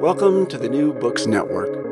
Welcome to the New Books Network.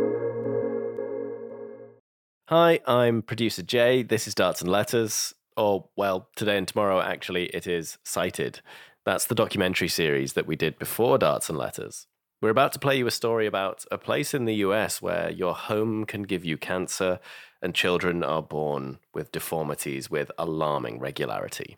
Hi, I'm producer Jay. This is Darts and Letters. Or, well, today and tomorrow, actually, it is Cited. That's the documentary series that we did before Darts and Letters. We're about to play you a story about a place in the US where your home can give you cancer and children are born with deformities with alarming regularity.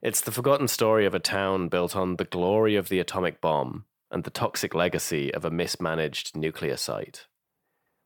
It's the forgotten story of a town built on the glory of the atomic bomb and the toxic legacy of a mismanaged nuclear site.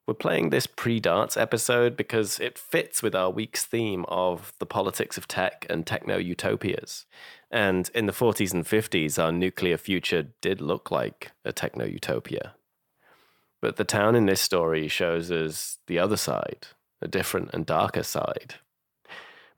We're playing this pre darts episode because it fits with our week's theme of the politics of tech and techno utopias. And in the 40s and 50s, our nuclear future did look like a techno utopia. But the town in this story shows us the other side, a different and darker side.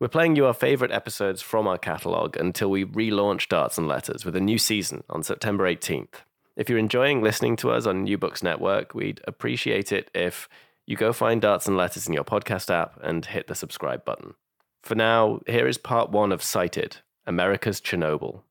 We're playing you our favorite episodes from our catalogue until we relaunch Darts and Letters with a new season on September 18th. If you're enjoying listening to us on New Books Network, we'd appreciate it if you go find Darts and Letters in your podcast app and hit the subscribe button. For now, here is part one of Cited America's Chernobyl.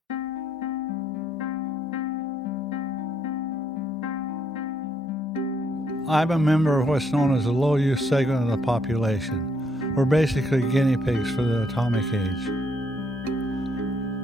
I'm a member of what's known as the low use segment of the population. We're basically guinea pigs for the atomic age.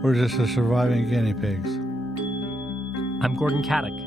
We're just the surviving guinea pigs. I'm Gordon Katic,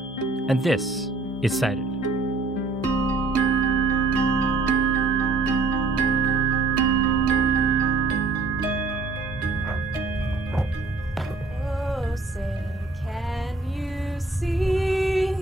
and this is Cited. Oh, say, can you see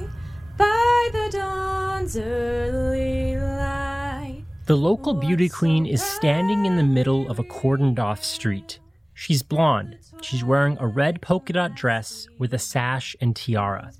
by the dawn's early light? The local beauty queen is standing in the middle of a cordoned off street. She's blonde. She's wearing a red polka dot dress with a sash and tiara.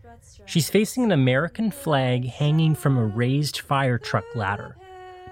She's facing an American flag hanging from a raised fire truck ladder.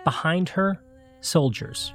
Behind her, soldiers.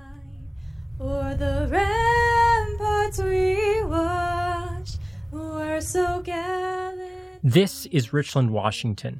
O'er the ramparts we watched were so gallant. This is Richland, Washington.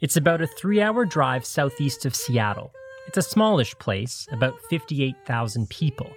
It's about a three hour drive southeast of Seattle. It's a smallish place, about 58,000 people.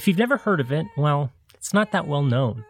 If you've never heard of it, well, it's not that well known.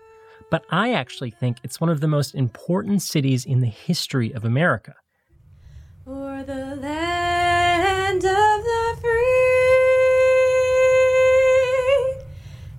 But I actually think it's one of the most important cities in the history of America. O'er the land of the free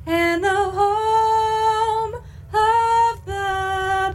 and the home of the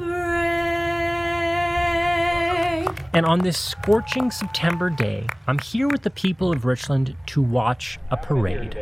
brave. And on this scorching September day, I'm here with the people of Richland to watch a parade.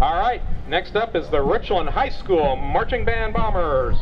All right, next up is the Richland High School Marching Band Bombers.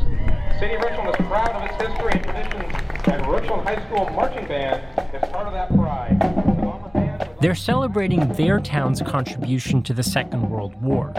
City of Richland is proud of its history and traditions, and Richland High School Marching Band is part of that pride. They're celebrating their town's contribution to the Second World War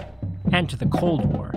and to the Cold War.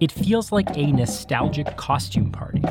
It feels like a nostalgic costume party.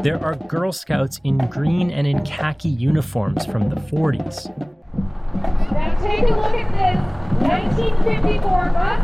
There are Girl Scouts in green and in khaki uniforms from the 40s. Now take a look at this 1954 bus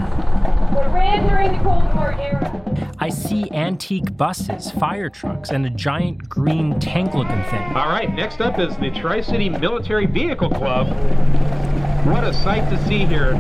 that ran during the Cold War era. I see antique buses, fire trucks, and a giant green tank looking thing. All right, next up is the Tri City Military Vehicle Club. What a sight to see here.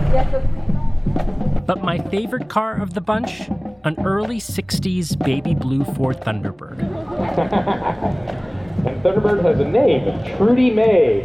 But my favorite car of the bunch? An early 60s baby blue Ford Thunderbird. And Thunderbird has a name, Trudy May.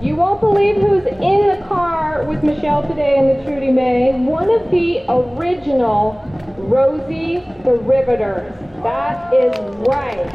You won't believe who's in the car with Michelle today and the Trudy May. One of the original Rosie the Riveters. That is right.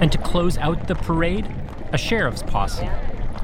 And to close out the parade, a sheriff's posse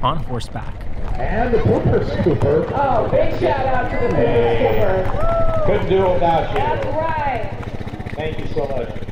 on horseback. And the Cooper Scooper. Oh, big shout out to the police skipper. Couldn't do it without you. That's right. Thank you so much.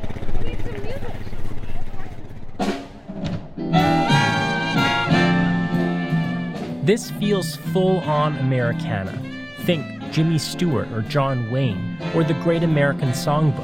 This feels full on Americana. Think Jimmy Stewart or John Wayne or the Great American Songbook.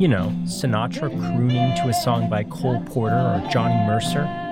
You know, Sinatra crooning to a song by Cole Porter or Johnny Mercer.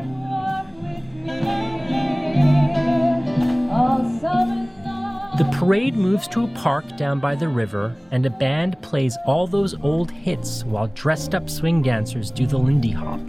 The parade moves to a park down by the river, and a band plays all those old hits while dressed up swing dancers do the Lindy Hop.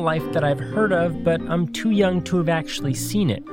Life that I've heard of, but I'm too young to have actually seen it.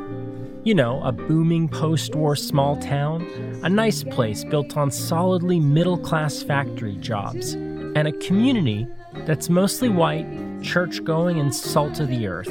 You know, a booming post war small town, a nice place built on solidly middle class factory jobs, and a community that's mostly white, church going, and salt of the earth.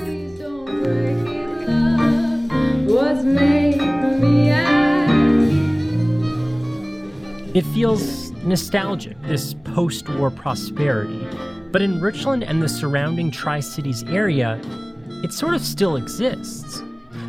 It feels nostalgic, this post war prosperity. But in Richland and the surrounding Tri Cities area, it sort of still exists.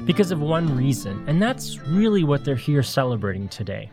Because of one reason, and that's really what they're here celebrating today.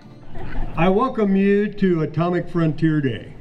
I welcome you to Atomic Frontier Day.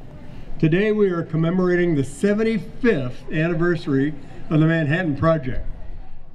Today we are commemorating the 75th anniversary of the Manhattan Project.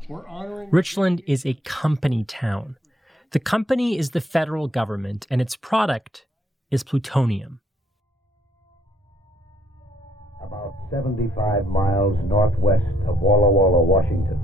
We're honoring Richland is a company town. The company is the federal government, and its product is plutonium. About 75 miles northwest of Walla Walla, Washington,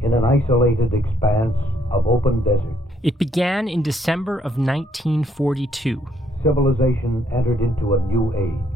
in an isolated expanse of open desert. It began in December of 1942. Civilization entered into a new age,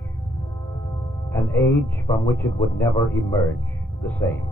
an age from which it would never emerge the same.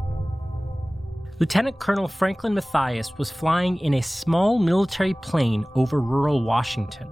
Lieutenant Colonel Franklin Matthias was flying in a small military plane over rural Washington.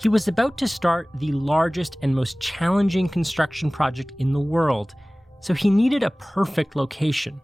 He was about to start the largest and most challenging construction project in the world, so he needed a perfect location.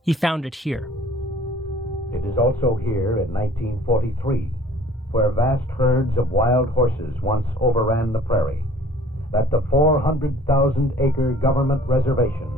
He found it here. It is also here in 1943, where vast herds of wild horses once overran the prairie, that the 400,000 acre government reservation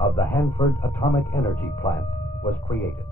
of the Hanford Atomic Energy Plant was created.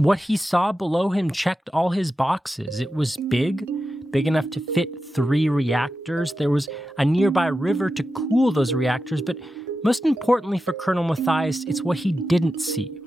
What he saw below him checked all his boxes. It was big, big enough to fit three reactors. There was a nearby river to cool those reactors, but most importantly for Colonel Matthias, it's what he didn't see.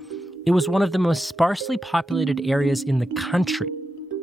It was one of the most sparsely populated areas in the country,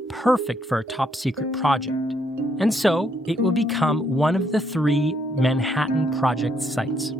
perfect for a top secret project. And so, it will become one of the three Manhattan Project sites.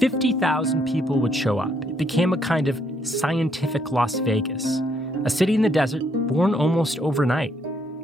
50,000 people would show up. Became a kind of scientific Las Vegas, a city in the desert born almost overnight.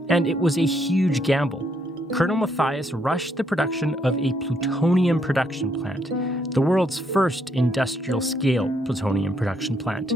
And it was a huge gamble. Colonel Matthias rushed the production of a plutonium production plant, the world's first industrial scale plutonium production plant.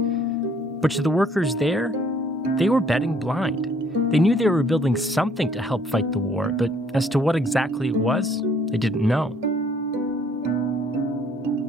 But to the workers there, they were betting blind. They knew they were building something to help fight the war, but as to what exactly it was, they didn't know.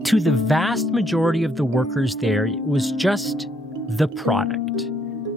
To the vast majority of the workers there, it was just the product.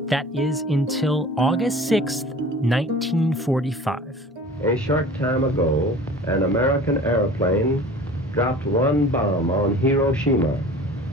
That is until August 6th, 1945. A short time ago, an American airplane dropped one bomb on Hiroshima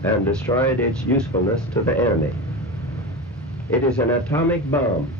and destroyed its usefulness to the enemy. It is an atomic bomb.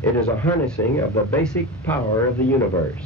It is a harnessing of the basic power of the universe.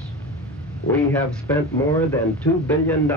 We have spent more than $2 billion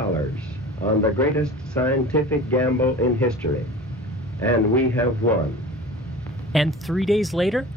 on the greatest scientific gamble in history, and we have won. And three days later,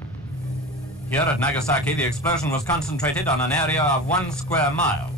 Here at Nagasaki, the explosion was concentrated on an area of one square mile,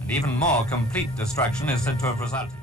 and even more complete destruction is said to have resulted.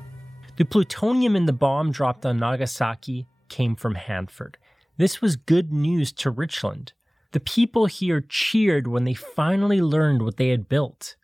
the plutonium in the bomb dropped on Nagasaki came from Hanford. This was good news to Richland. The people here cheered when they finally learned what they had built.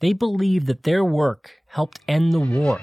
They believed that their work helped end the war.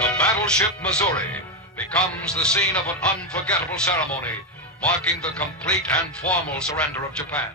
The battleship Missouri becomes the scene of an unforgettable ceremony marking the complete and formal surrender of Japan.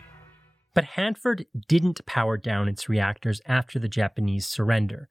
But Hanford didn't power down its reactors after the Japanese surrender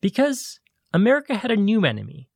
because America had a new enemy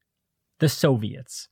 the Soviets.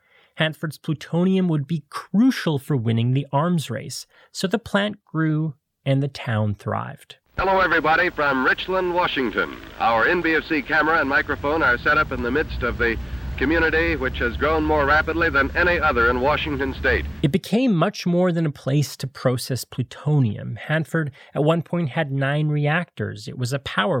Hanford's plutonium would be crucial for winning the arms race, so the plant grew and the town thrived. Hello, everybody, from Richland, Washington. Our NBFC camera and microphone are set up in the midst of the community which has grown more rapidly than any other in Washington state. It became much more than a place to process plutonium. Hanford at one point had nine reactors. It was a power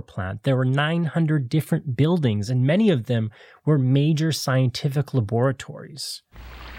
plant. There were 900 different buildings, and many of them were major scientific laboratories.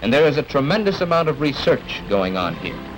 And there is a tremendous amount of research going on here.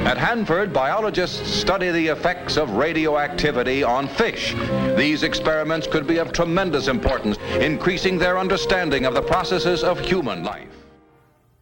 At Hanford, biologists study the effects of radioactivity on fish. These experiments could be of tremendous importance, increasing their understanding of the processes of human life.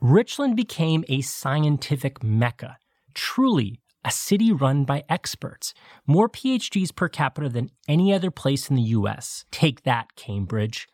Richland became a scientific mecca, truly a city run by experts. More PhDs per capita than any other place in the US. Take that, Cambridge.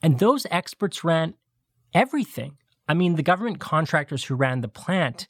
And those experts ran everything. I mean, the government contractors who ran the plant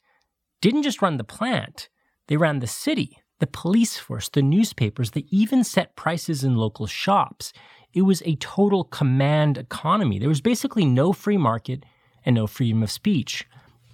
didn't just run the plant, they ran the city, the police force, the newspapers, they even set prices in local shops. It was a total command economy. There was basically no free market and no freedom of speech.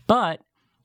But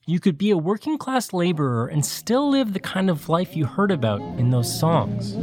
you could be a working class laborer and still live the kind of life you heard about in those songs.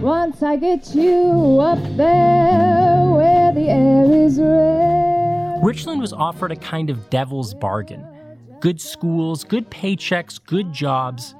Once I get you up there where the air is red. Richland was offered a kind of devil's bargain good schools, good paychecks, good jobs,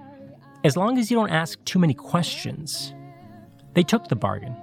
as long as you don't ask too many questions. They took the bargain.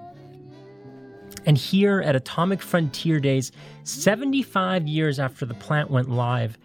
And here at Atomic Frontier Days, 75 years after the plant went live,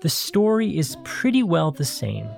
the story is pretty well the same.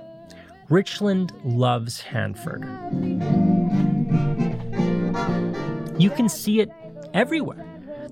Richland loves Hanford. You can see it everywhere.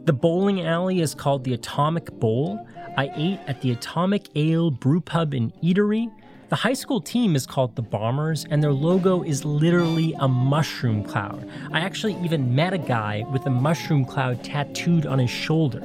The bowling alley is called the Atomic Bowl. I ate at the Atomic Ale Brew Pub and Eatery. The high school team is called the Bombers, and their logo is literally a mushroom cloud. I actually even met a guy with a mushroom cloud tattooed on his shoulder.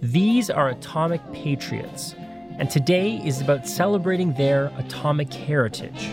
These are atomic patriots, and today is about celebrating their atomic heritage.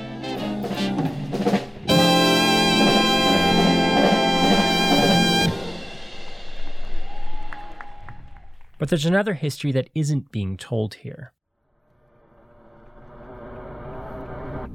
But there's another history that isn't being told here.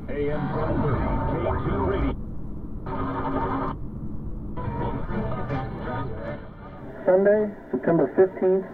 AM 1230, Radio. Sunday, September 15th.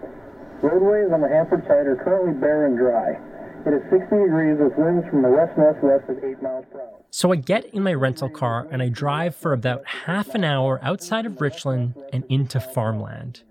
Roadways on the Hanford side are currently bare and dry. It is 60 degrees with winds from the west northwest at 8 miles per hour. So I get in my rental car and I drive for about half an hour outside of Richland and into farmland.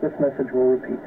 This message will repeat.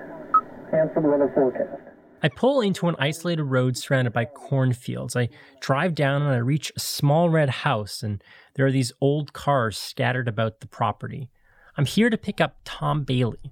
Hanford weather forecast. I pull into an isolated road surrounded by cornfields. I drive down and I reach a small red house, and there are these old cars scattered about the property. I'm here to pick up Tom Bailey.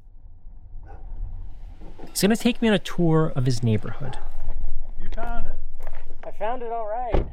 He's going to take me on a tour of his neighborhood. You found it. I found it all right.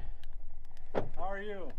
How are you?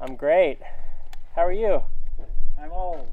I'm great. How are you? I'm old.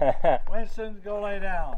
Winston, go lay down.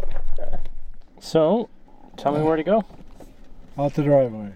So, tell me where to go. Out the driveway.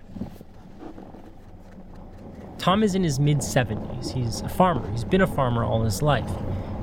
Tom is in his mid 70s. He's a farmer. He's been a farmer all his life.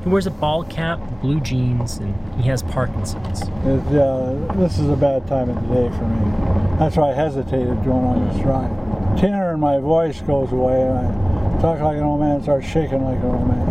He wears a ball cap, blue jeans, and he has Parkinson's. It, uh, this is a bad time of the day for me. That's why I hesitated going on this ride. Tenor in my voice goes away, and I talk like an old man and start shaking like an old man.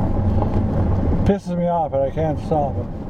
It pisses me off, but I can't stop it.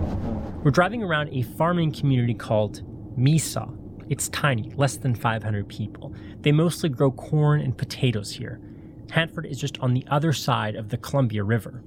We're driving around a farming community called Mesa. It's tiny, less than 500 people. They mostly grow corn and potatoes here. Hanford is just on the other side of the Columbia River.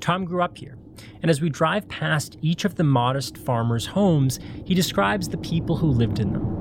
Tom grew up here, and as we drive past each of the modest farmers' homes, he describes the people who lived in them.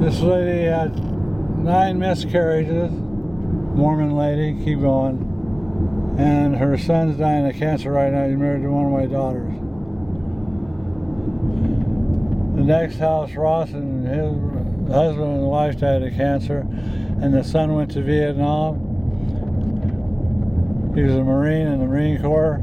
This lady had nine miscarriages. Mormon lady, keep going. And her son's dying of cancer right now. He's married to one of my daughters. The next house, Ross and his husband and wife died of cancer, and the son went to Vietnam. He was a Marine in the Marine Corps,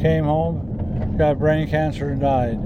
came home, got brain cancer, and died.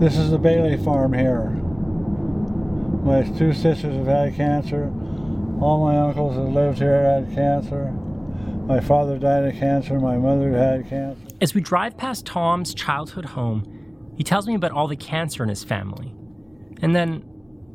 This is the Bailey farm here. My two sisters have had cancer. All my uncles that lived here had cancer. My father died of cancer. My mother had cancer. As we drive past Tom's childhood home, he tells me about all the cancer in his family. And then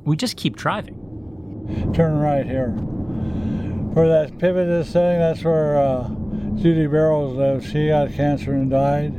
we just keep driving. Turn right here. Where that pivot is sitting, that's where uh, Judy Barrows lives. She got cancer and died.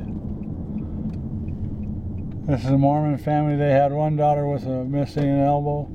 This is a Mormon family. They had one daughter with a missing elbow.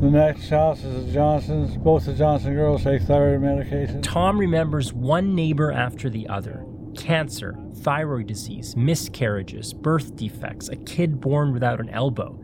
The next house is the Johnsons. Both the Johnson girls take thyroid medication. Tom remembers one neighbor after the other cancer, thyroid disease, miscarriages, birth defects, a kid born without an elbow.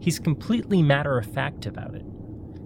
He's completely matter of fact about it.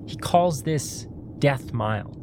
He calls this Death Mile.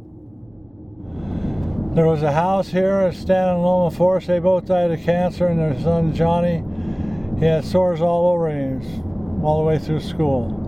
There was a house here at Stan and Loma Forest. They both died of cancer, and their son Johnny, he had sores all over him, all the way through school.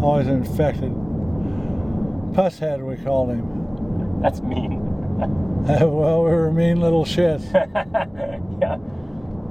Always infected. Puss head, we called him. That's mean. well, we were mean little shits. yeah.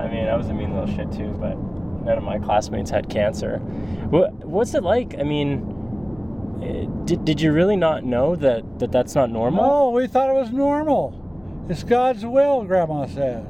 I mean, I was a mean little shit too, but none of my classmates had cancer. What's it like? I mean, eh, did, did you really not know that, that that's not normal? No, we thought it was normal. It's God's will, Grandma said.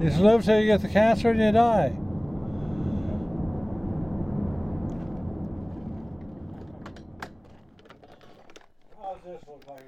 You just live till you get the cancer and you die.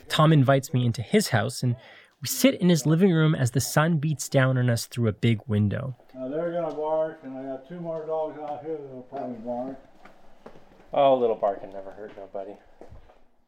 Tom invites me into his house, and we sit in his living room as the sun beats down on us through a big window. Now they're gonna bark, and I got two more dogs out here that'll probably bark. Oh, little barking never hurt nobody.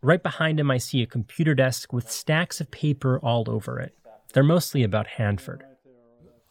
Right behind him, I see a computer desk with stacks of paper all over it. They're mostly about Hanford.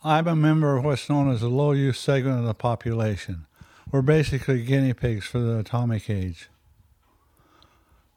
I'm a member of what's known as the low use segment of the population. We're basically guinea pigs for the atomic age.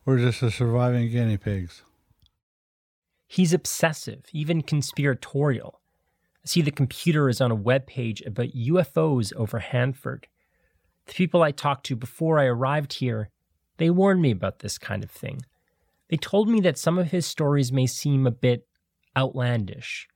We're just the surviving guinea pigs. He's obsessive, even conspiratorial. I see the computer is on a web page about UFOs over Hanford. The people I talked to before I arrived here, they warned me about this kind of thing. They told me that some of his stories may seem a bit outlandish.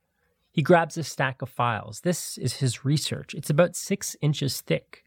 He grabs a stack of files. This is his research. It's about six inches thick.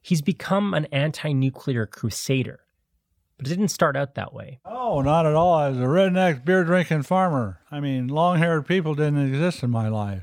He's become an anti nuclear crusader. But it didn't start out that way. Oh, not at all. I was a redneck beer drinking farmer. I mean, long haired people didn't exist in my life.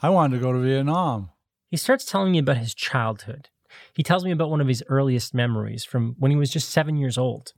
I wanted to go to Vietnam. He starts telling me about his childhood. He tells me about one of his earliest memories from when he was just seven years old.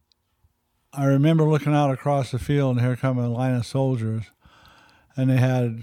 I remember looking out across the field, and here come a line of soldiers, and they had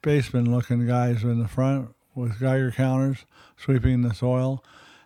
spaceman looking guys in the front with Geiger counters sweeping the soil.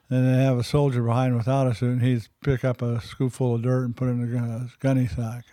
And they have a soldier behind without a suit, and he'd pick up a scoop full of dirt and put it in a gunny sack.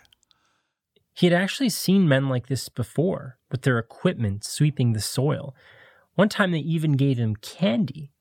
He had actually seen men like this before, with their equipment sweeping the soil. One time they even gave him candy.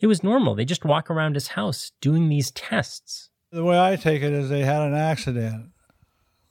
It was normal. They just walk around his house doing these tests. The way I take it is they had an accident,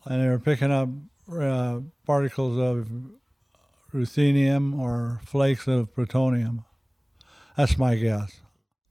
and they were picking up uh, particles of ruthenium or flakes of plutonium. That's my guess.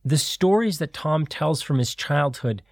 The stories that Tom tells from his childhood,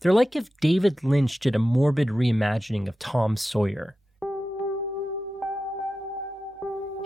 they're like if David Lynch did a morbid reimagining of Tom Sawyer.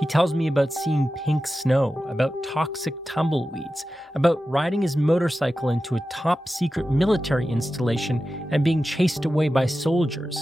He tells me about seeing pink snow, about toxic tumbleweeds, about riding his motorcycle into a top secret military installation and being chased away by soldiers.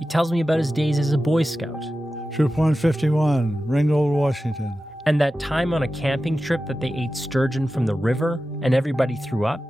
He tells me about his days as a Boy Scout. Troop 151, Ringgold, Washington. And that time on a camping trip that they ate sturgeon from the river and everybody threw up?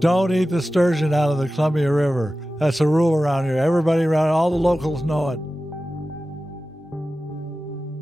Don't eat the sturgeon out of the Columbia River. That's a rule around here. Everybody around, all the locals know it.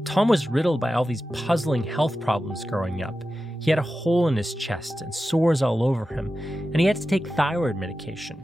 Tom was riddled by all these puzzling health problems growing up. He had a hole in his chest and sores all over him, and he had to take thyroid medication.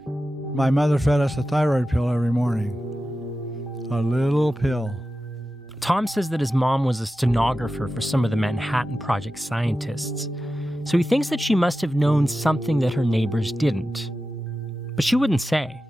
My mother fed us a thyroid pill every morning. A little pill. Tom says that his mom was a stenographer for some of the Manhattan Project scientists, so he thinks that she must have known something that her neighbors didn't. But she wouldn't say.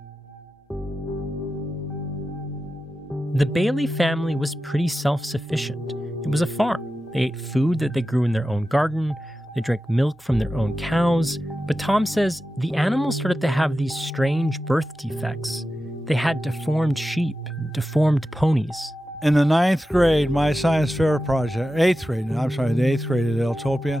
The Bailey family was pretty self sufficient. It was a farm. They ate food that they grew in their own garden, they drank milk from their own cows. But Tom says the animals started to have these strange birth defects. They had deformed sheep, deformed ponies. In the ninth grade, my science fair project, eighth grade, I'm sorry, the eighth grade at Eltopia,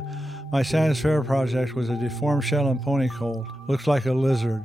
my science fair project was a deformed Shetland pony colt. Looks like a lizard.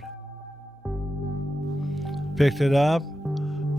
Picked it up,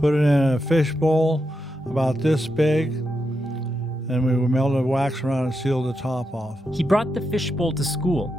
put it in a fish bowl about this big, and we melted wax around and sealed the top off. He brought the fishbowl to school.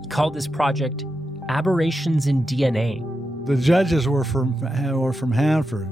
He called his project Aberrations in DNA. The judges were from were from Hanford.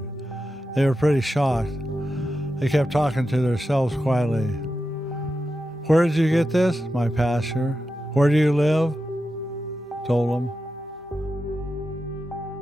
They were pretty shocked. They kept talking to themselves quietly. Where did you get this? My pasture. Where do you live? Told them.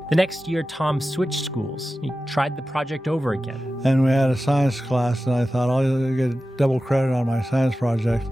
The next year, Tom switched schools. He tried the project over again. And we had a science class, and I thought I'll get double credit on my science project.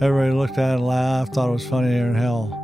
Everybody looked at it and laughed, thought it was funny here in hell.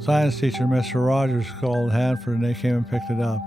Science teacher, Mr. Rogers, called Hanford, and they came and picked it up.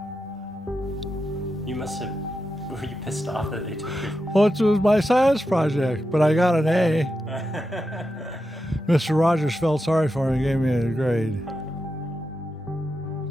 You must have. Were you pissed off that they took it? Well, it was my science project, but I got an A. Mr. Rogers felt sorry for me and gave me a grade.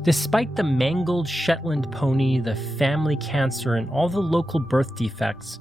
Despite the mangled Shetland pony, the family cancer, and all the local birth defects,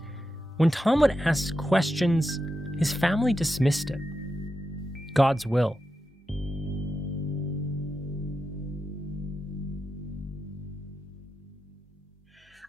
when Tom would ask questions, his family dismissed it. God's will.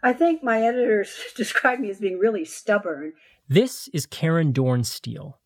I think my editors describe me as being really stubborn. This is Karen Dorn Steele.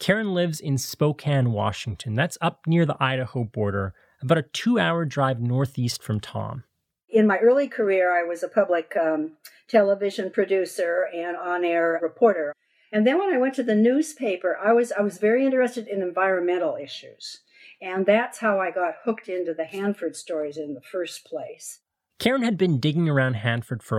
Karen lives in Spokane, Washington. That's up near the Idaho border, about a two hour drive northeast from Tom. In my early career, I was a public um, television producer and on air reporter. And then when I went to the newspaper, I was, I was very interested in environmental issues. And that's how I got hooked into the Hanford stories in the first place. Karen had been digging around Hanford for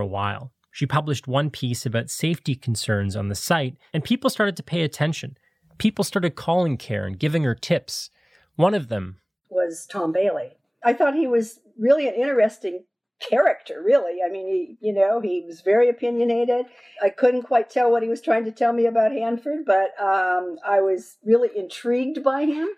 a while. She published one piece about safety concerns on the site, and people started to pay attention. People started calling Karen, giving her tips. One of them was Tom Bailey. I thought he was really an interesting character, really. I mean, he, you know, he was very opinionated. I couldn't quite tell what he was trying to tell me about Hanford, but um, I was really intrigued by him.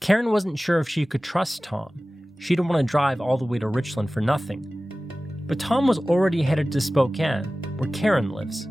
Karen wasn't sure if she could trust Tom. She didn't want to drive all the way to Richland for nothing. But Tom was already headed to Spokane, where Karen lives.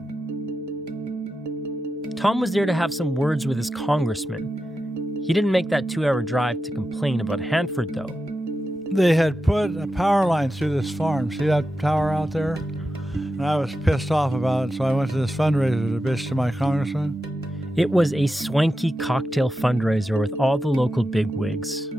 Tom was there to have some words with his congressman. He didn't make that two hour drive to complain about Hanford, though. They had put a power line through this farm. See that tower out there? And I was pissed off about it, so I went to this fundraiser to bitch to my congressman. It was a swanky cocktail fundraiser with all the local bigwigs.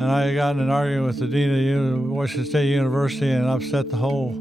And I got in an argument with the dean of Washington State University and upset the whole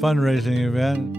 fundraising event.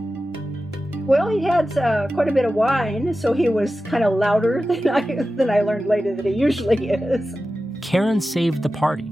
Well, he had uh, quite a bit of wine, so he was kind of louder than I, than I learned later that he usually is. Karen saved the party.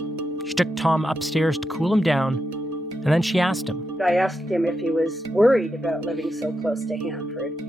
She took Tom upstairs to cool him down, and then she asked him. I asked him if he was worried about living so close to Hanford.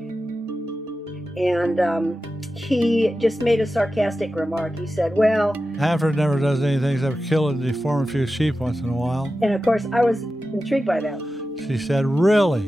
And um, he just made a sarcastic remark. He said, Well, Hanford never does anything except kill and deform a few sheep once in a while. And of course, I was intrigued by that. She said, Really?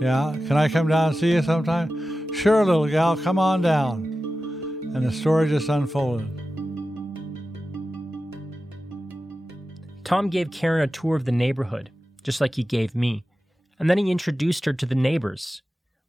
Yeah, can I come down and see you sometime? Sure, little gal, come on down. And the story just unfolded. Tom gave Karen a tour of the neighborhood, just like he gave me, and then he introduced her to the neighbors.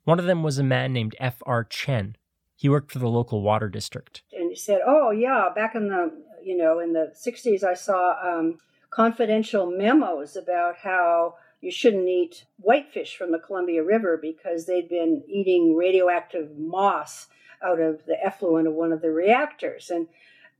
One of them was a man named F.R. Chen. He worked for the local water district. And he said, "Oh yeah, back in the you know in the '60s, I saw um, confidential memos about how you shouldn't eat whitefish from the Columbia River because they'd been eating radioactive moss out of the effluent of one of the reactors, and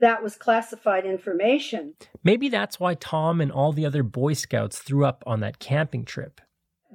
that was classified information. Maybe that's why Tom and all the other Boy Scouts threw up on that camping trip.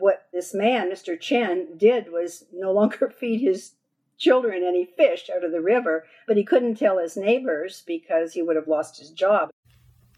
What this man, Mr. Chen, did was no longer feed his children any fish out of the river, but he couldn't tell his neighbors because he would have lost his job.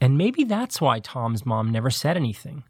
And maybe that's why Tom's mom never said anything.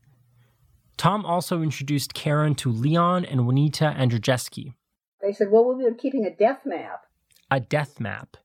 Tom also introduced Karen to Leon and Juanita Andrewjeski. They said, Well, we've been keeping a death map. A death map.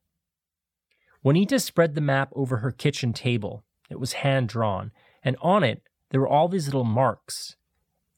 Juanita spread the map over her kitchen table. It was hand drawn, and on it there were all these little marks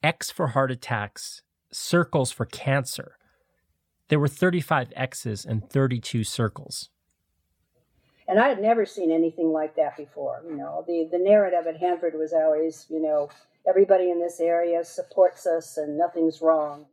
X for heart attacks, circles for cancer. There were 35 X's and 32 circles. And I had never seen anything like that before. You know, the, the narrative at Hanford was always, you know, everybody in this area supports us and nothing's wrong.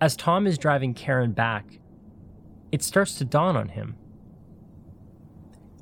As Tom is driving Karen back, it starts to dawn on him.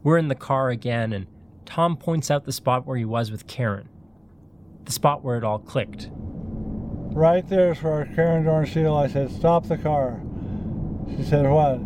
We're in the car again, and Tom points out the spot where he was with Karen. the spot where it all clicked. Right there's where Karen Dornsiedel, I said, stop the car. She said, what?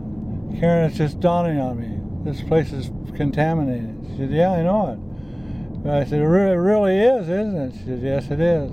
Karen, it's just dawning on me. This place is contaminated. She said, yeah, I know it. But I said, it really, it really is, isn't it? She said, yes, it is.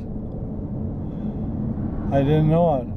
I didn't know it.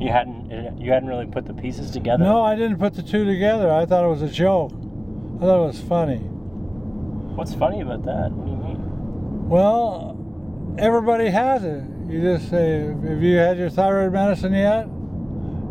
You hadn't uh, you hadn't really put the pieces together. No, I didn't put the two together. I thought it was a joke. I thought it was funny. What's funny about that? What do you mean? Well, everybody has it. You just say, "Have you had your thyroid medicine yet?"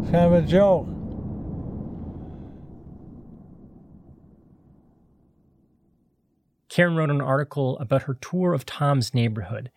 It's kind of a joke. Karen wrote an article about her tour of Tom's neighborhood.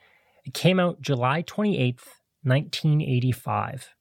It came out July 28th, 1985.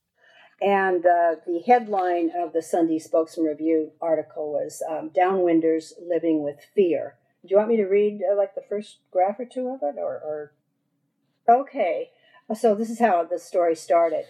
And uh, the headline of the Sunday Spokesman Review article was um, Downwinders Living with Fear. Do you want me to read uh, like the first graph or two of it? Or, or... Okay, so this is how the story started.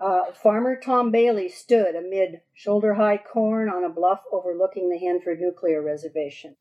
Uh, Farmer Tom Bailey stood amid shoulder high corn on a bluff overlooking the Hanford Nuclear Reservation.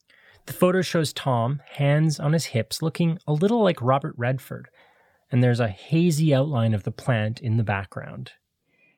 The photo shows Tom, hands on his hips, looking a little like Robert Redford, and there's a hazy outline of the plant in the background.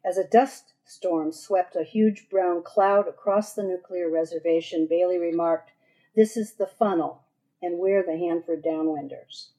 As a dust storm swept a huge brown cloud across the nuclear reservation, Bailey remarked, This is the funnel, and we're the Hanford Downwinders.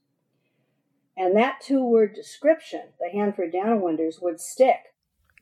And that two word description, the Hanford Downwinders, would stick.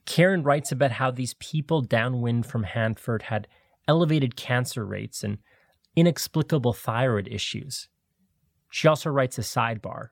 Karen writes about how these people downwind from Hanford had elevated cancer rates and inexplicable thyroid issues. She also writes a sidebar.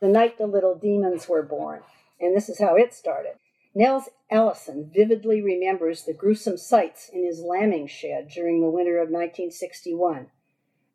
The night the little demons were born, and this is how it started. Nels Ellison vividly remembers the gruesome sights in his lambing shed during the winter of 1961.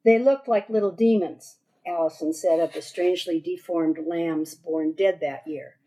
They looked like little demons, Allison said of the strangely deformed lambs born dead that year.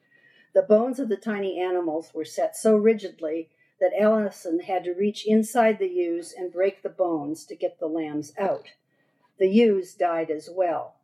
The bones of the tiny animals were set so rigidly that Allison had to reach inside the ewes and break the bones to get the lambs out. The ewes died as well.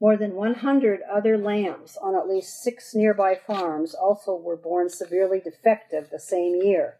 More than 100 other lambs on at least six nearby farms also were born severely defective the same year.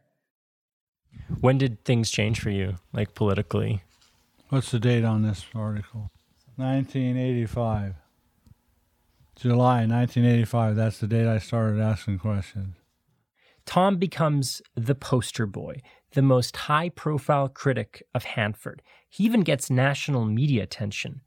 When did things change for you, like politically? What's the date on this article? 1985. July 1985. That's the date I started asking questions. Tom becomes the poster boy, the most high profile critic of Hanford. He even gets national media attention.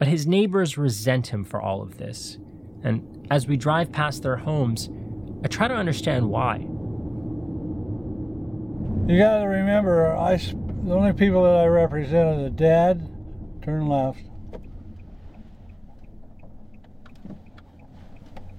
But his neighbors resent him for all of this. And as we drive past their homes, I try to understand why. You got to remember, I the only people that I represent are the dead. Turn left.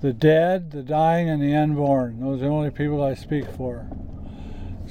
The dead, the dying, and the unborn. Those are the only people I speak for.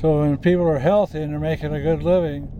So when people are healthy and they're making a good living,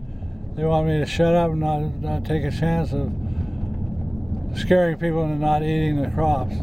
they want me to shut up and not, not take a chance of scaring people into not eating the crops.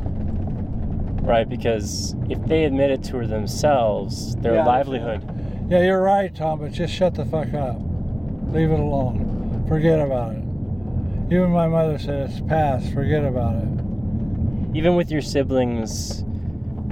Right, because if they admit it to themselves, their Yeah. livelihood. Yeah, you're right, Tom, but just shut the fuck up. Leave it alone. Forget about it. Even my mother said it's past. Forget about it. Even with your siblings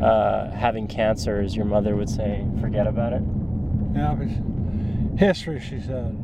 uh, having cancers, your mother would say, forget about it. Yeah, but history, she said.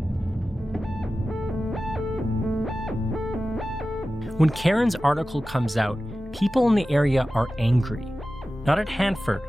When Karen's article comes out, people in the area are angry. Not at Hanford,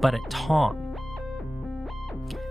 but at Tom.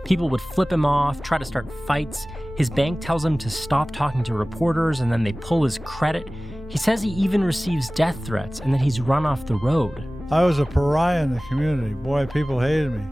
People would flip him off, try to start fights. His bank tells him to stop talking to reporters, and then they pull his credit. He says he even receives death threats and that he's run off the road. I was a pariah in the community. Boy, people hated me.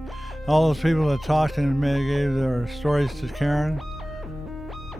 All those people that talked to me gave their stories to Karen.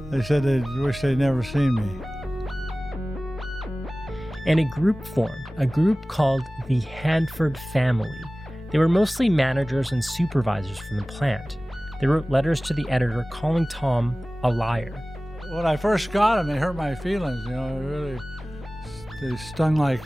They said they wish they'd never seen me. And a group formed, a group called the Hanford Family. They were mostly managers and supervisors from the plant. They wrote letters to the editor calling Tom a liar. When I first got them, they hurt my feelings. You know, it really, they stung like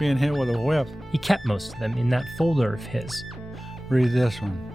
being hit with a whip. He kept most of them in that folder of his. Read this one.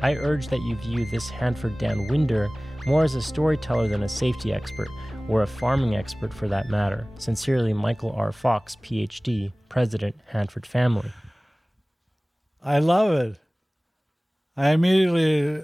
I urge that you view this Hanford Downwinder more as a storyteller than a safety expert, or a farming expert for that matter. Sincerely, Michael R. Fox, PhD, President, Hanford Family. I love it. I immediately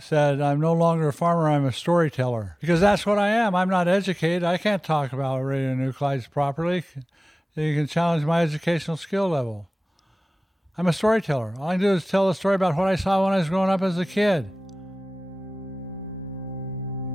said, I'm no longer a farmer, I'm a storyteller. Because that's what I am. I'm not educated. I can't talk about radionuclides properly. You can challenge my educational skill level. I'm a storyteller. All I do is tell a story about what I saw when I was growing up as a kid.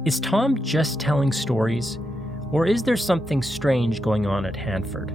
Is Tom just telling stories, or is there something strange going on at Hanford?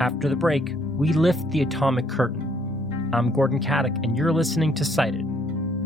After the break, we lift the atomic curtain. I'm Gordon Katic, and you're listening to Cited.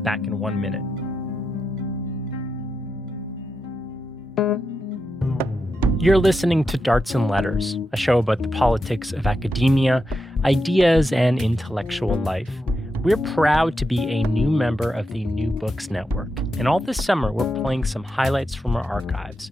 Back in one minute. You're listening to Darts and Letters, a show about the politics of academia, ideas, and intellectual life. We're proud to be a new member of the New Books Network, and all this summer we're playing some highlights from our archives.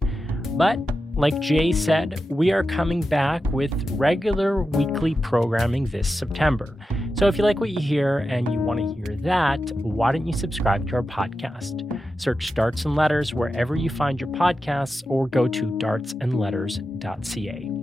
But like Jay said, we are coming back with regular weekly programming this September. So if you like what you hear and you want to hear that, why don't you subscribe to our podcast? Search Darts and Letters wherever you find your podcasts or go to dartsandletters.ca.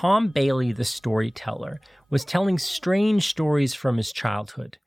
Tom Bailey, the storyteller, was telling strange stories from his childhood.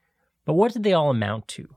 But what did they all amount to?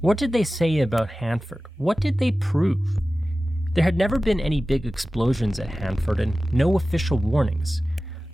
What did they say about Hanford? What did they prove? There had never been any big explosions at Hanford and no official warnings.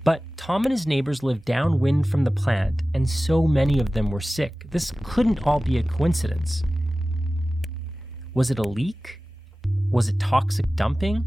But Tom and his neighbors lived downwind from the plant, and so many of them were sick. This couldn't all be a coincidence. Was it a leak? Was it toxic dumping?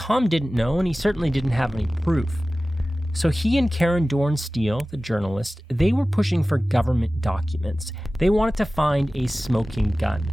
Tom didn't know, and he certainly didn't have any proof. So he and Karen Dorn Steele, the journalist, they were pushing for government documents. They wanted to find a smoking gun.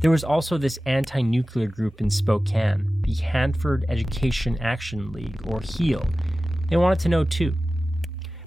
There was also this anti nuclear group in Spokane, the Hanford Education Action League, or HEAL. They wanted to know too.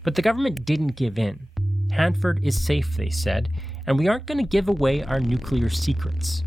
But the government didn't give in. Hanford is safe, they said, and we aren't going to give away our nuclear secrets.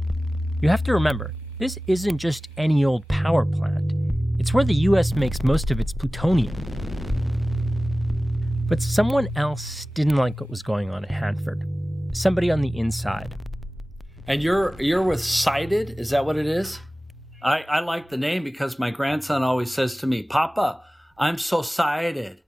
You have to remember, this isn't just any old power plant. It's where the US makes most of its plutonium. But someone else didn't like what was going on at Hanford. Somebody on the inside. And you're you're with Cited, is that what it is? I, I like the name because my grandson always says to me, Papa, I'm so cited.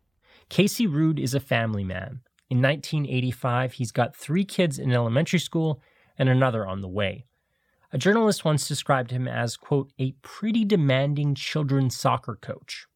Casey Ruud is a family man. In 1985, he's got three kids in elementary school and another on the way. A journalist once described him as, quote, a pretty demanding children's soccer coach.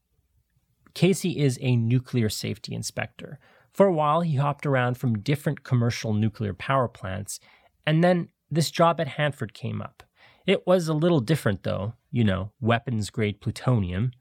Casey is a nuclear safety inspector. For a while, he hopped around from different commercial nuclear power plants, and then this job at Hanford came up. It was a little different, though, you know, weapons grade plutonium.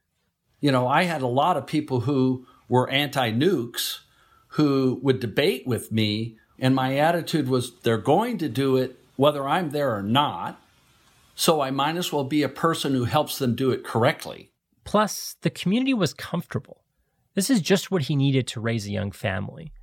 You know, I had a lot of people who were anti nukes who would debate with me, and my attitude was they're going to do it whether I'm there or not. So I might as well be a person who helps them do it correctly. Plus, the community was comfortable. This is just what he needed to raise a young family.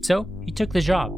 So he took the job.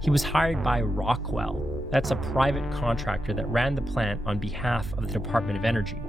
He was hired by Rockwell. That's a private contractor that ran the plant on behalf of the Department of Energy.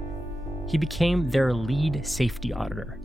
He became their lead safety auditor.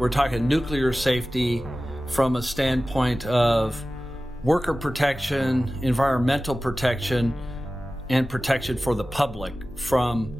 We're talking nuclear safety from a standpoint of worker protection, environmental protection, and protection for the public from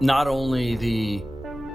not only the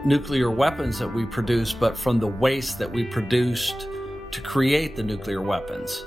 nuclear weapons that we produce, but from the waste that we produced to create the nuclear weapons.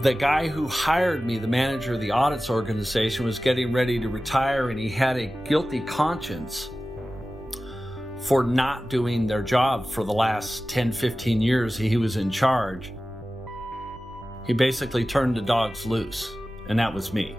The guy who hired me, the manager of the audits organization, was getting ready to retire and he had a guilty conscience for not doing their job for the last 10, 15 years he was in charge. He basically turned the dogs loose, and that was me.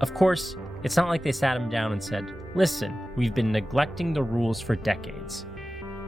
Of course, it's not like they sat him down and said, Listen, we've been neglecting the rules for decades.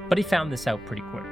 But he found this out pretty quick.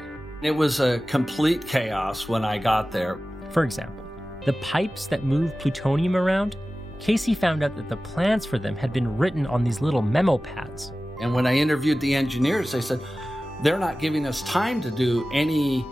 It was a complete chaos when I got there. For example, the pipes that move plutonium around, Casey found out that the plans for them had been written on these little memo pads. And when I interviewed the engineers, they said, they're not giving us time to do any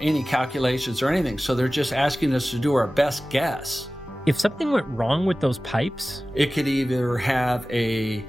any calculations or anything. So they're just asking us to do our best guess. If something went wrong with those pipes, it could either have a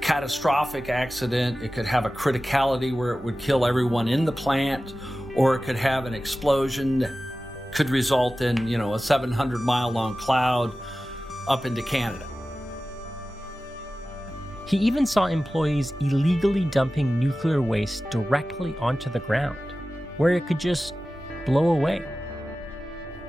catastrophic accident, it could have a criticality where it would kill everyone in the plant, or it could have an explosion that could result in, you know, a 700 mile long cloud up into Canada. He even saw employees illegally dumping nuclear waste directly onto the ground, where it could just blow away.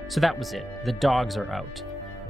So that was it. The dogs are out.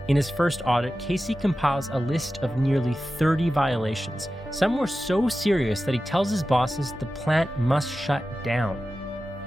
In his first audit, Casey compiles a list of nearly 30 violations. Some were so serious that he tells his bosses the plant must shut down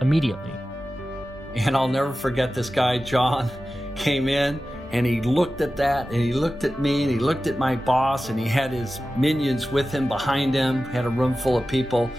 immediately. And I'll never forget this guy, John, came in and he looked at that and he looked at me and he looked at my boss and he had his minions with him behind him, had a room full of people.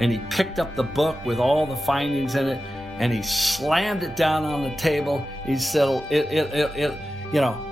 And he picked up the book with all the findings in it and he slammed it down on the table. He said, it, it, it, it you know,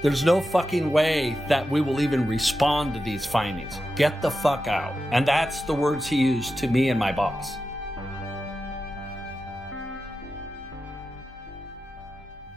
there's no fucking way that we will even respond to these findings. Get the fuck out. And that's the words he used to me and my boss.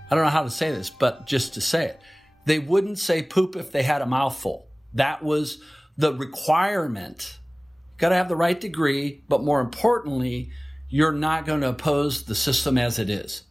I don't know how to say this, but just to say it, they wouldn't say poop if they had a mouthful. That was the requirement. Got to have the right degree, but more importantly, you're not going to oppose the system as it is.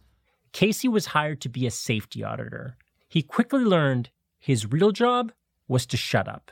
Casey was hired to be a safety auditor. He quickly learned his real job was to shut up,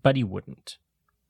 but he wouldn't.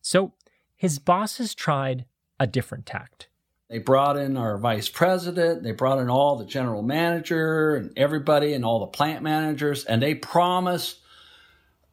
So his bosses tried a different tact. They brought in our vice president, they brought in all the general manager and everybody and all the plant managers, and they promised,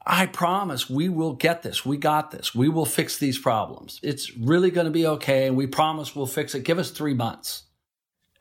I promise we will get this. We got this. We will fix these problems. It's really going to be okay, and we promise we'll fix it. Give us three months.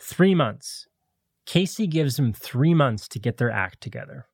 Three months. Casey gives them three months to get their act together.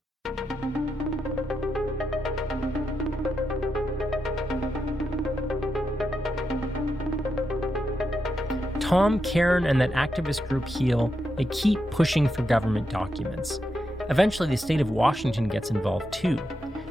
Tom, Karen, and that activist group HEAL, they keep pushing for government documents. Eventually, the state of Washington gets involved too.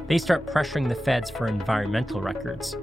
They start pressuring the feds for environmental records.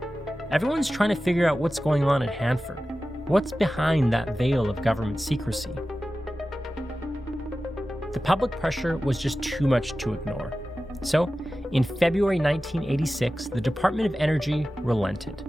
Everyone's trying to figure out what's going on at Hanford. What's behind that veil of government secrecy? The public pressure was just too much to ignore. So, in February 1986, the Department of Energy relented.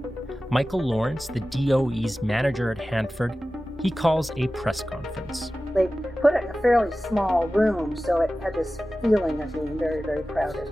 Michael Lawrence, the DOE's manager at Hanford, he calls a press conference. They put it in a fairly small room, so it had this feeling of being very, very crowded.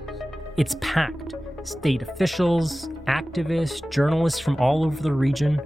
It's packed. State officials, activists, journalists from all over the region.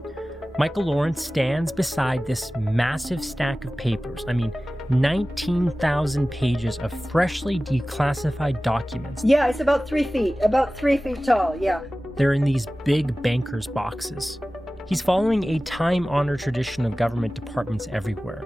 Michael Lawrence stands beside this massive stack of papers. I mean, 19,000 pages of freshly declassified documents. Yeah, it's about three feet, about three feet tall, yeah. They're in these big banker's boxes. He's following a time honored tradition of government departments everywhere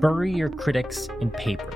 bury your critics in paper.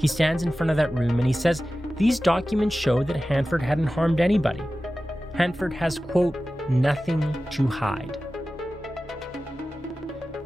He stands in front of that room and he says these documents show that Hanford hadn't harmed anybody. Hanford has, quote, nothing to hide.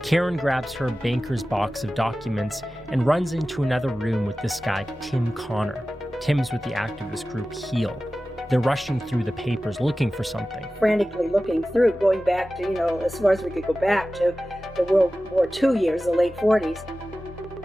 Karen grabs her banker's box of documents and runs into another room with this guy, Tim Connor. Tim's with the activist group HEAL. They're rushing through the papers looking for something. Frantically looking through, going back to, you know, as far as we could go back to the World War II years, the late 40s.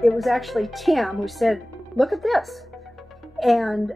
It was actually Tim who said, Look at this. And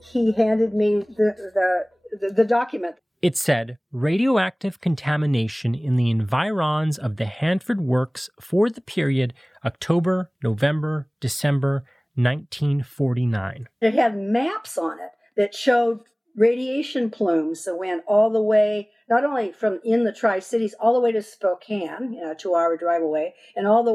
he handed me the, the, the, the document. It said radioactive contamination in the environs of the Hanford Works for the period October, November, December 1949. It had maps on it that showed radiation plumes that went all the way, not only from in the Tri Cities, all the way to Spokane, you know, two hour drive away, and all the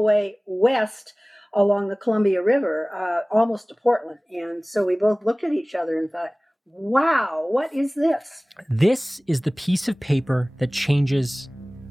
way west along the Columbia River, uh, almost to Portland. And so we both looked at each other and thought, wow, what is this? This is the piece of paper that changes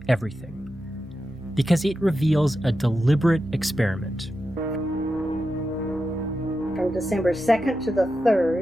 everything because it reveals a deliberate experiment. From December 2nd to the 3rd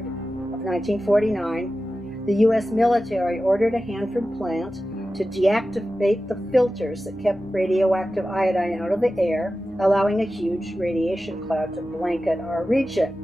of 1949, the U.S. military ordered a Hanford plant to deactivate the filters that kept radioactive iodine out of the air, allowing a huge radiation cloud to blanket our region.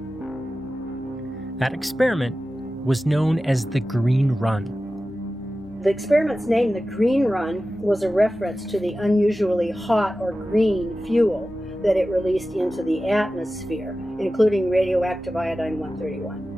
That experiment was known as the Green Run. The experiment's name, the Green Run, was a reference to the unusually hot or green fuel that it released into the atmosphere, including radioactive iodine 131.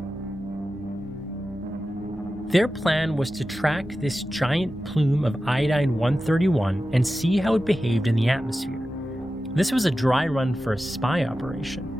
Their plan was to track this giant plume of iodine 131 and see how it behaved in the atmosphere. This was a dry run for a spy operation.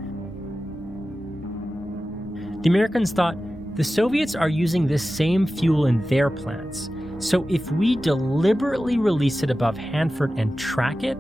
The Americans thought The Soviets are using this same fuel in their plants. So if we deliberately release it above Hanford and track it,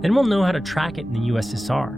then we'll know how to track it in the USSR.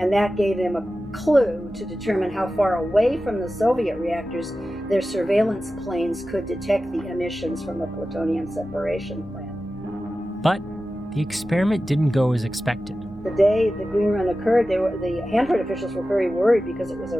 And that gave them a clue to determine how far away from the Soviet reactors their surveillance planes could detect the emissions from the plutonium separation plant. But the experiment didn't go as expected. The day the green run occurred, were, the Hanford officials were very worried because it was a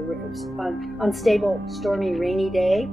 unstable, stormy, rainy day.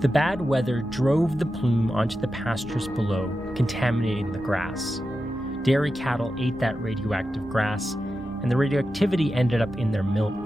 The bad weather drove the plume onto the pastures below, contaminating the grass. Dairy cattle ate that radioactive grass, and the radioactivity ended up in their milk.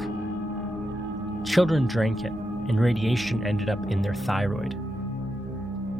Children drank it, and radiation ended up in their thyroid.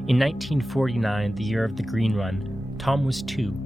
In 1949, the year of the Green Run, Tom was two.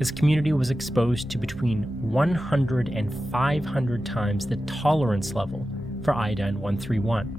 His community was exposed to between 100 and 500 times the tolerance level for iodine 131.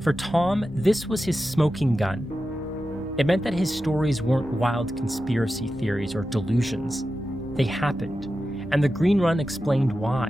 For Tom, this was his smoking gun. It meant that his stories weren't wild conspiracy theories or delusions. They happened, and the Green Run explained why.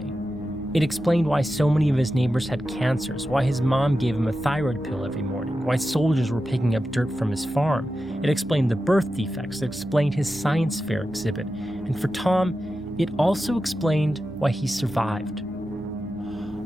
It explained why so many of his neighbors had cancers, why his mom gave him a thyroid pill every morning, why soldiers were picking up dirt from his farm. It explained the birth defects, it explained his science fair exhibit. And for Tom, it also explained why he survived.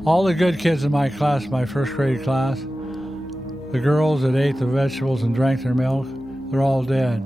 All the good kids in my class, my first grade class, the girls that ate the vegetables and drank their milk, they're all dead.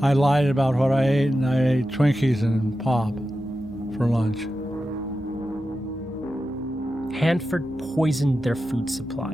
I lied about what I ate, and I ate Twinkies and pop for lunch. Hanford poisoned their food supply.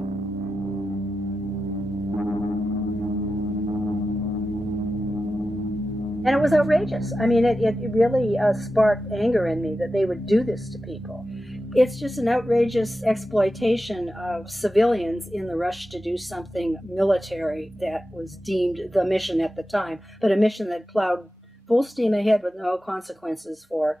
And it was outrageous. I mean, it, it really uh, sparked anger in me that they would do this to people. It's just an outrageous exploitation of civilians in the rush to do something military that was deemed the mission at the time, but a mission that plowed full steam ahead with no consequences for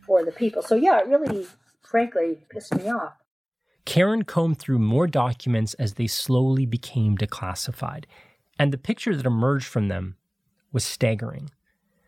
for the people. So yeah, it really, frankly, pissed me off. Karen combed through more documents as they slowly became declassified, and the picture that emerged from them was staggering.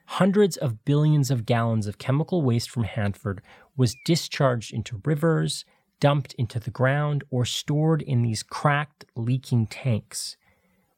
Hundreds of billions of gallons of chemical waste from Hanford was discharged into rivers, dumped into the ground, or stored in these cracked, leaking tanks.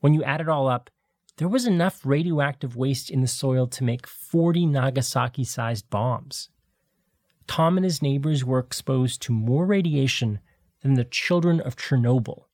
When you add it all up, there was enough radioactive waste in the soil to make 40 Nagasaki sized bombs. Tom and his neighbors were exposed to more radiation than the children of Chernobyl.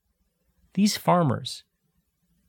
These farmers,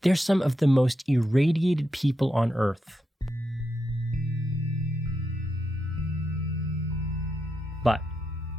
they're some of the most irradiated people on Earth. But,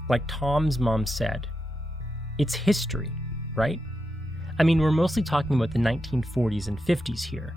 like Tom's mom said, it's history, right? I mean, we're mostly talking about the 1940s and 50s here.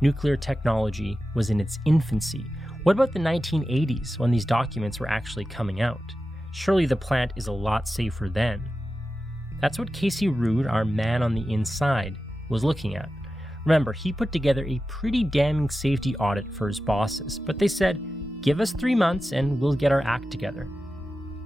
Nuclear technology was in its infancy. What about the 1980s when these documents were actually coming out? Surely the plant is a lot safer then. That's what Casey Ruud, our man on the inside, was looking at. Remember, he put together a pretty damning safety audit for his bosses, but they said, give us three months and we'll get our act together.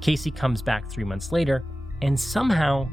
Casey comes back three months later, and somehow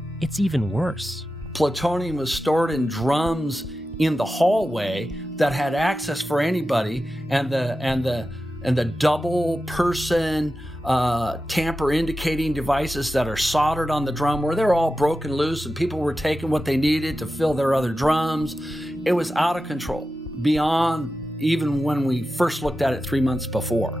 it's even worse. Plutonium was stored in drums in the hallway that had access for anybody, and the and the and the double person uh, tamper indicating devices that are soldered on the drum where they're all broken loose and people were taking what they needed to fill their other drums. It was out of control beyond even when we first looked at it three months before.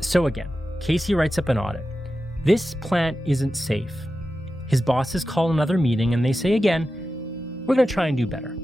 So again, Casey writes up an audit. This plant isn't safe. His bosses call another meeting and they say again, we're going to try and do better.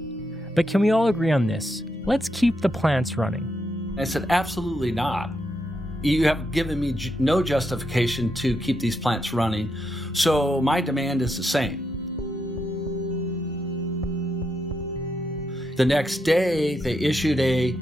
But can we all agree on this? Let's keep the plants running. I said, absolutely not. You have given me no justification to keep these plants running, so my demand is the same. The next day, they issued a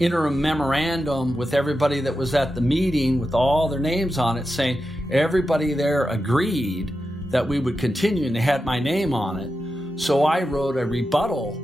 interim memorandum with everybody that was at the meeting with all their names on it saying everybody there agreed that we would continue and they had my name on it. So I wrote a rebuttal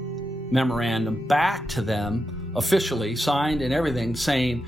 memorandum back to them officially, signed and everything, saying,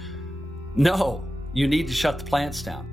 no, you need to shut the plants down.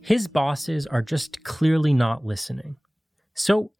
His bosses are just clearly not listening. So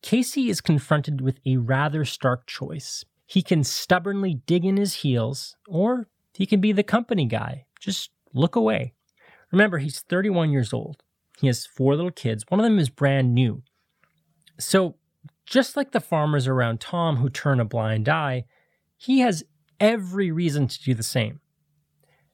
Casey is confronted with a rather stark choice. He can stubbornly dig in his heels, or He can be the company guy. Just look away. Remember, he's 31 years old. He has four little kids. One of them is brand new. So, just like the farmers around Tom who turn a blind eye, he has every reason to do the same.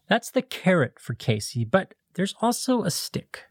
That's the carrot for Casey, but there's also a stick.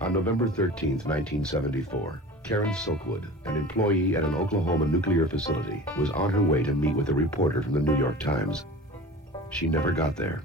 On November 13, 1974, Karen Silkwood, an employee at an Oklahoma nuclear facility, was on her way to meet with a reporter from the New York Times. She never got there.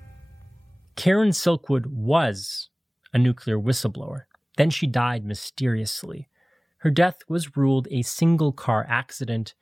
Karen Silkwood was a nuclear whistleblower. Then she died mysteriously. Her death was ruled a single car accident,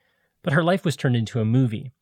but her life was turned into a movie.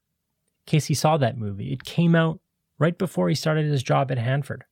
Casey saw that movie. It came out right before he started his job at Hanford.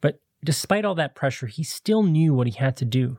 But despite all that pressure, he still knew what he had to do.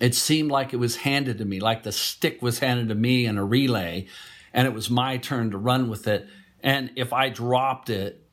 It seemed like it was handed to me, like the stick was handed to me in a relay, and it was my turn to run with it. And if I dropped it,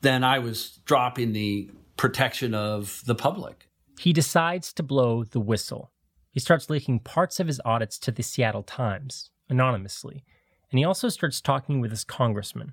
then I was dropping the protection of the public. He decides to blow the whistle. He starts leaking parts of his audits to the Seattle Times anonymously, and he also starts talking with his congressman.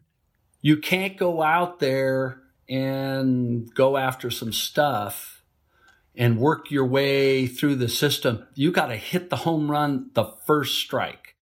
You can't go out there and go after some stuff and work your way through the system. You got to hit the home run the first strike.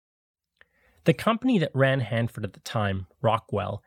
The company that ran Hanford at the time, Rockwell,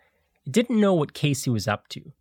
didn't know what Casey was up to,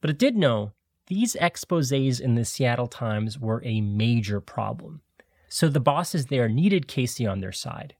but it did know these exposes in the Seattle Times were a major problem. So the bosses there needed Casey on their side.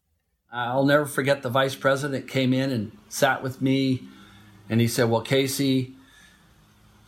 I'll never forget the vice president came in and sat with me and he said, Well, Casey,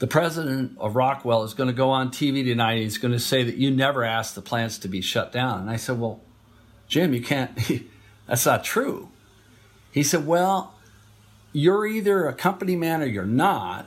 the president of Rockwell is going to go on TV tonight. He's going to say that you never asked the plants to be shut down. And I said, Well, Jim, you can't, that's not true. He said, Well, you're either a company man or you're not.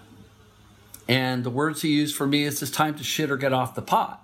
And the words he used for me is it's time to shit or get off the pot.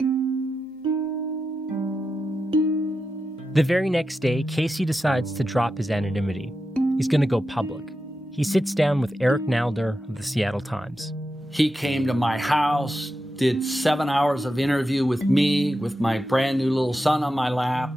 The very next day, Casey decides to drop his anonymity. He's going to go public. He sits down with Eric Nalder of the Seattle Times. He came to my house, did seven hours of interview with me, with my brand new little son on my lap.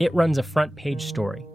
It runs a front page story.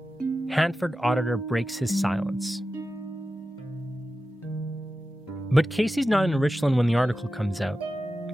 Hanford auditor breaks his silence. But Casey's not in Richland when the article comes out.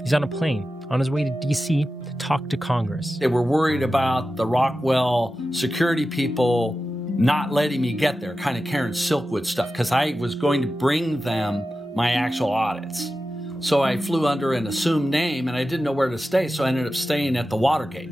He's on a plane on his way to DC to talk to Congress. They were worried about the Rockwell security people not letting me get there, kind of Karen Silkwood stuff, because I was going to bring them my actual audits. So I flew under an assumed name and I didn't know where to stay, so I ended up staying at the Watergate.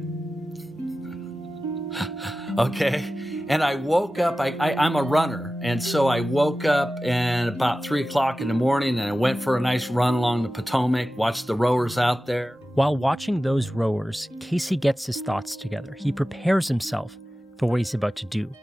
okay. And I woke up, I, I, I'm a runner. And so I woke up and about three o'clock in the morning and I went for a nice run along the Potomac, watched the rowers out there. While watching those rowers, Casey gets his thoughts together. He prepares himself for what he's about to do.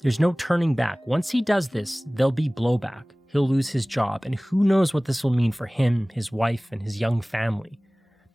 There's no turning back. Once he does this, there'll be blowback. He'll lose his job, and who knows what this will mean for him, his wife, and his young family.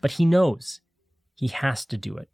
But he knows he has to do it.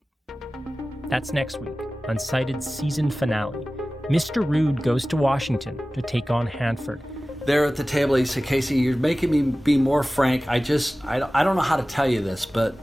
That's next week on Cited's season finale. Mr. Ruud goes to Washington to take on Hanford. There at the table, he said, Casey, you're making me be more frank. I just, I, I don't know how to tell you this, but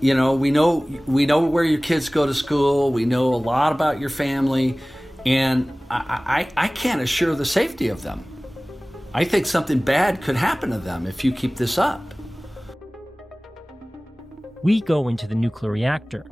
you know we know we know where your kids go to school we know a lot about your family and I, I, I can't assure the safety of them i think something bad could happen to them if you keep this up We go into the nuclear reactor.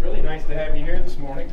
Really nice to have you here this morning.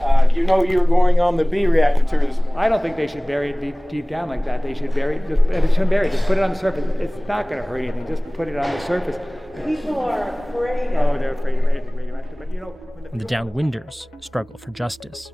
Uh, you know you were going on the B reactor tour this morning. I don't think they should bury it deep, deep down like that. They should bury it, just, they shouldn't bury it, just put it on the surface. It's not going to hurt anything, just put it on the surface. People are afraid of Oh, they're afraid of anything radioactive, but you know, when the the downwinders struggle for justice.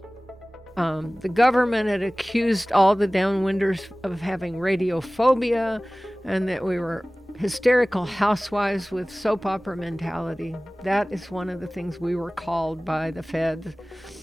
Um, the government had accused all the downwinders of having radiophobia and that we were hysterical housewives with soap opera mentality. That is one of the things we were called by the feds.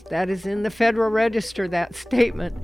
That is in the Federal Register, that statement.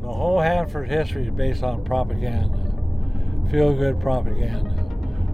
The whole Hanford history is based on propaganda, feel good propaganda.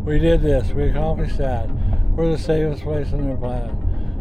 We did this, we accomplished that. We're the safest place on the planet.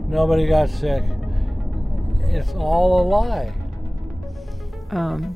Nobody got sick. It's all a lie. Um,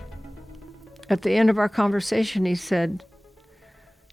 at the end of our conversation, he said,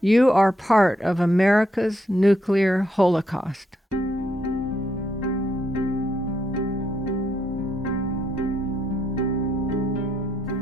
You are part of America's nuclear holocaust.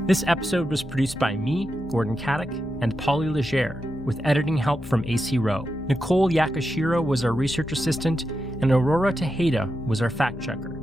This episode was produced by me, Gordon Katic, and Polly Legere, with editing help from AC Rowe. Nicole Yakashiro was our research assistant, and Aurora Tejeda was our fact checker.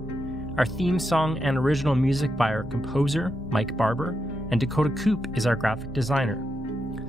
Our theme song and original music by our composer, Mike Barber, and Dakota Coop is our graphic designer.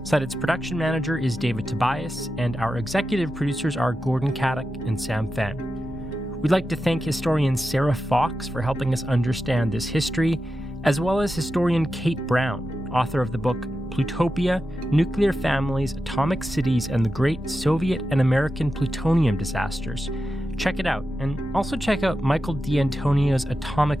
Cited's production manager is David Tobias, and our executive producers are Gordon Katic and Sam Fenn. We'd like to thank historian Sarah Fox for helping us understand this history, as well as historian Kate Brown, author of the book Plutopia Nuclear Families, Atomic Cities, and the Great Soviet and American Plutonium Disasters. Check it out, and also check out Michael D'Antonio's Atomic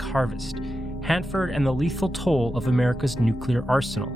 Harvest Hanford and the Lethal Toll of America's Nuclear Arsenal.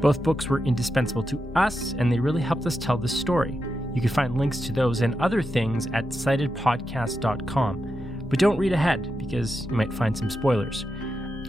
Both books were indispensable to us, and they really helped us tell the story. You can find links to those and other things at citedpodcast.com. But don't read ahead, because you might find some spoilers.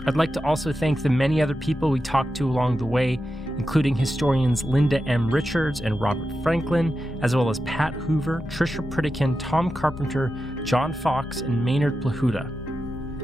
I'd like to also thank the many other people we talked to along the way, including historians Linda M. Richards and Robert Franklin, as well as Pat Hoover, Trisha Pritikin, Tom Carpenter, John Fox, and Maynard Plahuta.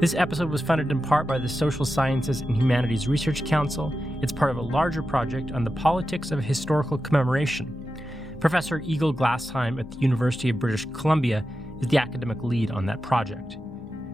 This episode was funded in part by the Social Sciences and Humanities Research Council. It's part of a larger project on the politics of historical commemoration. Professor Eagle Glassheim at the University of British Columbia is the academic lead on that project.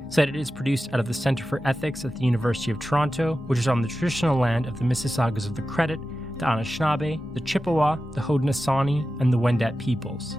Cited is produced out of the Center for Ethics at the University of Toronto, which is on the traditional land of the Mississaugas of the Credit, the Anishinaabe, the Chippewa, the Haudenosaunee, and the Wendat peoples.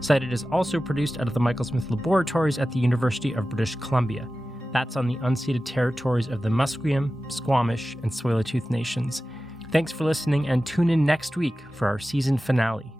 Cited is also produced out of the Michael Smith Laboratories at the University of British Columbia. That's on the unceded territories of the Musqueam, Squamish, and Tsleil-Waututh nations. Thanks for listening and tune in next week for our season finale.